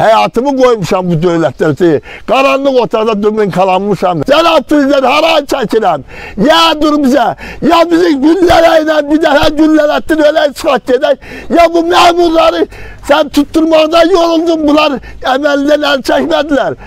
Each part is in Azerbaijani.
Həyatımı qoymuşam bu dövlətdə ötəyi. Qaranlıq otaqda dümün qalanmışam. Cənab prezident haray çəkirəm. Ya dur bizə, ya bizi güllərə ilə bir dəfə güllələtdir, elə çıxart gedək. Ya bu məmurları sən tutturmaqdan yoruldun, bunlar əməlindən əl çəkmədilər.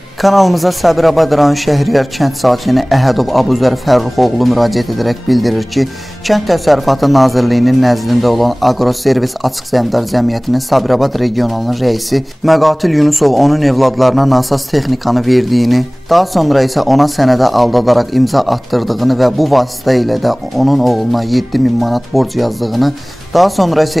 Kanalımıza Səbirabad rayon Şəhriyar kənd sakini Əhədov Abuzər Fərruxoğlu müraciət edərək bildirir ki, Kənd Təsərrüfatı Nazirliyinin nəzdində olan Agroservis Açıq Səhmdar Cəmiyyətinin Sabirabad regionalının rəisi Məqatil Yunusov onun evladlarına nasaz texnikanı verdiyini, daha sonra isə ona sənədə aldadaraq imza attırdığını və bu vasitə ilə də onun oğluna 7000 manat borc yazdığını, daha sonra isə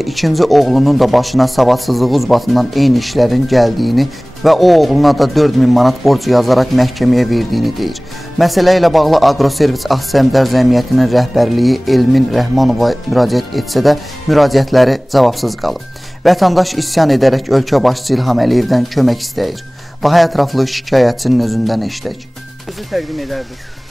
ikinci oğlunun da başına savadsızlığı uzbatından eyni işlərin gəldiyini və o oğluna da 4000 manat borc yazaraq məhkəməyə verdiyini deyir. Məsələ ilə bağlı Agroservis Axsəmdar Cəmiyyətinin rəhbərliyi Elmin Rəhmanova müraciət etsə də müraciətləri cavabsız qalıb. Vətəndaş isyan edərək ölkə başçısı İlham Əliyevdən kömək istəyir. Daha ətraflı şikayətçinin özündən eşidək. Özü təqdim edərdiniz.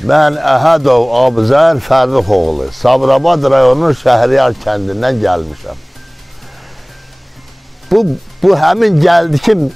Mən Əhədov Abuzər Fərruxoğlu, Sabirabad rayonunun Şəhriyar kəndindən gəlmişəm. Bu, bu həmin gəldikim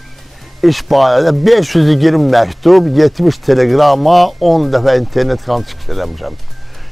iş barədə 520 məktub, 70 teleqrama, 10 dəfə internet çıxış eləmişəm.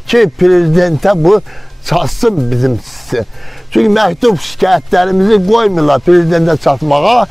Ki, prezidentə bu çatsın bizim Çünki məktub şikayətlərimizi qoymurlar prezidentə çatmağa.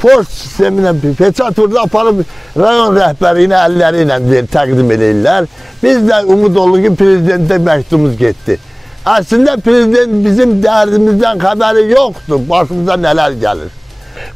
Post sisteminə peçat burada aparıb rayon rəhbəriyinə əlləri ilə ver, təqdim edirlər. Biz də umud olduq ki, prezidentə məktubumuz getdi. Əslində prezident bizim dərdimizdən xəbəri yoxdur, başımıza nələr gəlir.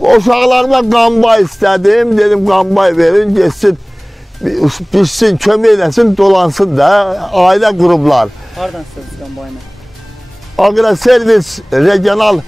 Uşaqlarıma qambay istədim, dedim qambay verin, geçsin, pişsin, kömək eləsin, dolansın da, ailə qurublar. Hardan istədiniz qambayını? Aqra Servis regional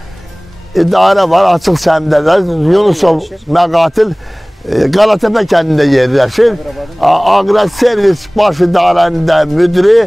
idarə var, açıq səmdədə, Yunusov Məqatil e, Qalatəpə kəndində yerləşir. Aqra Servis baş idarənin də müdiri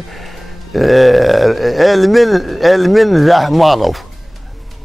e, Elmin, Elmin Rəhmanov.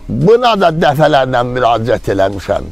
Buna da dəfələrlə müraciət eləmişəm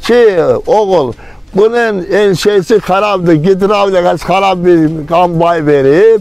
ki, oğul, bunun şeysi xarabdır, gidravlikası xarab bir qambay verib,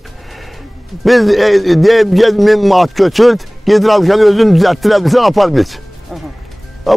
biz e, deyib, ged min mat köçürt, gidravlikanı özünü düzəltdirə bilsən, apar biz.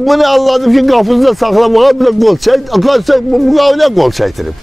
Bunu anladım ki, qapısında saxlamağa bir qol çək, bu müqavilə qol çəkdirib.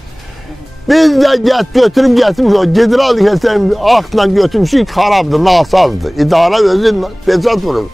Biz də gət, götürüb gətirmiş o gidravlikası axtla götürmüşük, xarabdır, nasazdır. İdarə özü pecat vurur.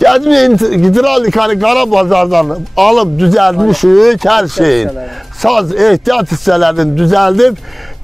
Gəldim hidraulikanı qara bazardan alıb düzəldmişik hər şeyin. Saz ehtiyat hissələrini düzəldib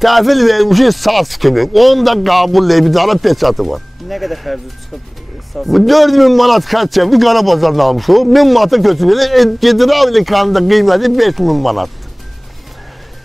təhvil vermişik saz kimi. Onun da qabul lebidara peçatı var. Nə qədər xərci çıxıb? Bu 4000 manat xərc çəkdi qara bazardan almışıq. 1000 manata götürüldü. E, hidraulikanın da qiyməti 5000 manatdır.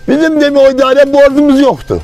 Bizim demək o idarə borcumuz yoxdur.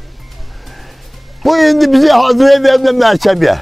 Bu indi bizi hazıraya vermə məhkəməyə.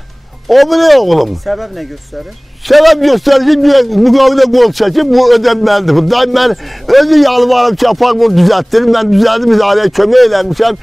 O bu ne oğlum? Səbəb nə göstərir? Səbəb göstərir ki, müqavilə qol çəkib, bu ödənməlidir. Da mən özü yalvarım ki, apar bunu düzəltdirir. Mən düzəldim, idarəyə kömək eləmişəm.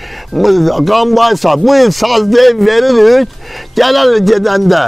Qambay saz. Bu il saz deyib veririk. Gələn gedəndə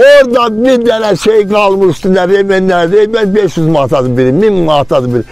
Orada bir dənə şey qalmış üstündə remenlər, remen 500 manatadır biri, 1000 manatadır biri.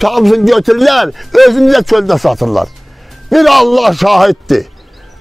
Tamsını götürürlər, özümüzə çöldə satırlar. Bir Allah şahiddir.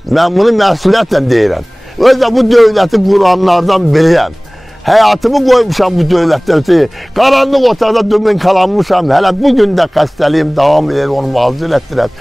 Mən bunu məsuliyyətlə deyirəm. Özdə bu dövləti quranlardan biriyəm. Həyatımı qoymuşam bu dövlətdə ötəyi. Qaranlıq otaqda dümün qalanmışam. Hələ bugün də xəstəliyim davam edir, onu müalicə etdirəm.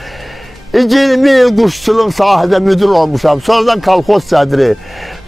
20 il quşçuluq sahədə müdür olmuşam. Sonradan kolxoz sədri,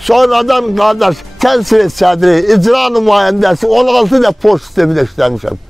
sonradan qardaş kənd sədri, icra nümayəndəsi, 16 da post sistemində işləmişəm.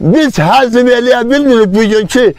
Biz həzm eləyə bilmirik bugün ki,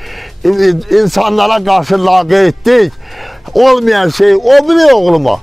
insanlara qarşı laqı etdik. Olmayan şey, o biri oğluma.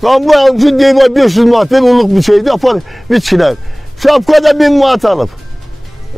Qambay almışsın deyib 500 manat ver, uluq bir şeydi, apar biçkilər. Şapka da 1000 manat alıb.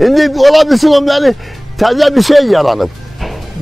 İndi ola bilsin o məni təzə bir şey yaranıb.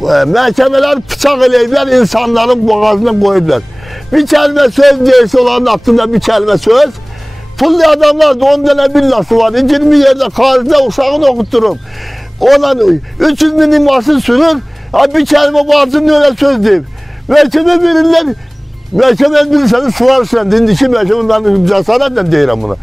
Məhkəmələr bıçaq eləyiblər, insanların boğazına qoyublar. Bir kəlmə söz deyirsə onların haqqında bir kəlmə söz, pullu adamlar da 10 dənə villası var. 20 yerdə xaricdə uşağını okutturup. Ona 300 min maşın sürür, bir kəlmə varsın öyle söz deyib. Məhkəmə verirlər, Məhkəmə bilirsəniz, suvarışla, indiki məhkəmə mən cəsarətlə deyirəm bunu.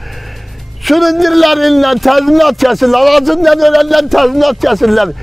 Süründürürlər ilə təzminat kəsirlər, ağacından ölənlər təzminat kəsirlər.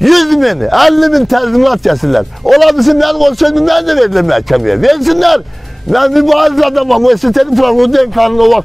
100 min, 50 min təzminat kəsirlər. Ola bilsin, mənim o sözümü mən də verirlər məhkəməyə. Versinlər. Mən mübariz adamam, universitetin prokurorluğun kanunu var.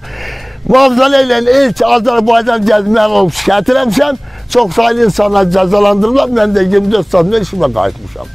Mavzala ilə ilk Azərbaycan gəzməyə olub şikayət eləmişəm. Çox saylı insanlar cəzalandırırlar. Mən də 24 saatında işimə qayıtmışam.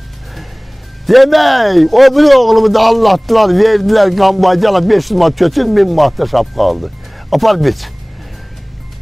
Demək, o bir oğlumu da anlattılar, verdilər qambacala 500 manat köçür, 1000 manat da şapka aldı. Apar biç.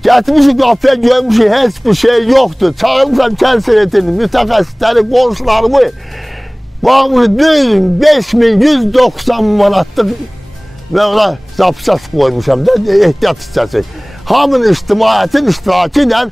Getmişik qapıya görmüşük, heç bir şey yoxdur. Çağırmışam kənd seyretini, mütəxəssisləri, qonşularımı. Bağımlı düzün 5190 manatlıq və ona zapsas qoymuşam da ehtiyat hissəsi. Hamının ictimaiyyətin iştirakı ilə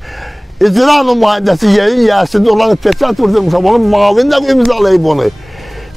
icra nümayəndəsi yerin yəsində olan peçat vurdurmuşam. Onun mavini də imzalayıb onu.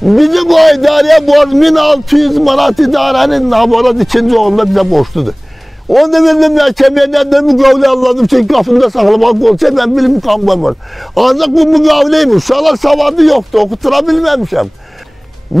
Bizim o idarəyə borc 1600 manat idarənin laborat ikinci oğlunda bizə borçludur. Onu da verdim məhkəməyə də müqavilə anladım ki, qapında saxlamaq olsa mən bilim qanban var. Ancaq bu müqaviləymiş, uşaqlar savadı yoxdur, oxutura bilməmişəm.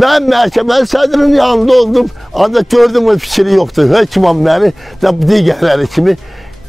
Mən məhkəmənin sədrinin yanında oldum, ancaq gördüm o fikri yoxdur. Hökman məni də digərləri kimi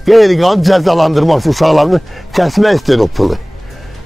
qeyri-qanun cəzalandırmaq üçün uşaqlarını kəsmək istəyir o pulu.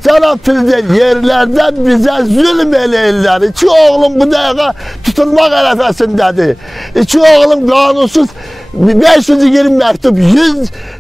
Cənab Prezident yerlərdə bizə zülm eləyirlər. İki oğlum bu dəqiqə tutulmaq ərəfəsindədir. İki oğlum qanunsuz 520 məktub,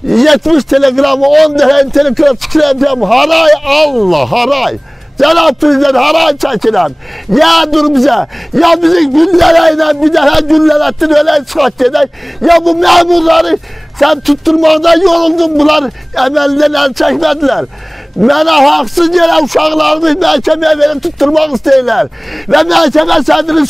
170 telegramı, 10 dəfə telegram çıxıracam. Haray Allah, haray. Cənab Prezident haray çəkirəm. Ya dur bizə, ya bizi güllərə ilə bir dəfə güllələtdir, öyle çıxaq gedək. Ya bu məmurları sən tutturmaqdan yoruldun, bunlar əməlindən əl çəkmədilər. Mənə haqsız yerə uşaqlarımı məhkəməyə verib tutturmaq istəyirlər. Və məhkəmə sədrinin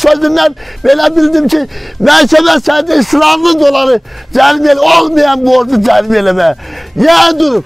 sözündən belə bildim ki, məhkəmə sədri ısrarlı doları cərim elə, olmayan borcu cərim eləmə. Ya durub,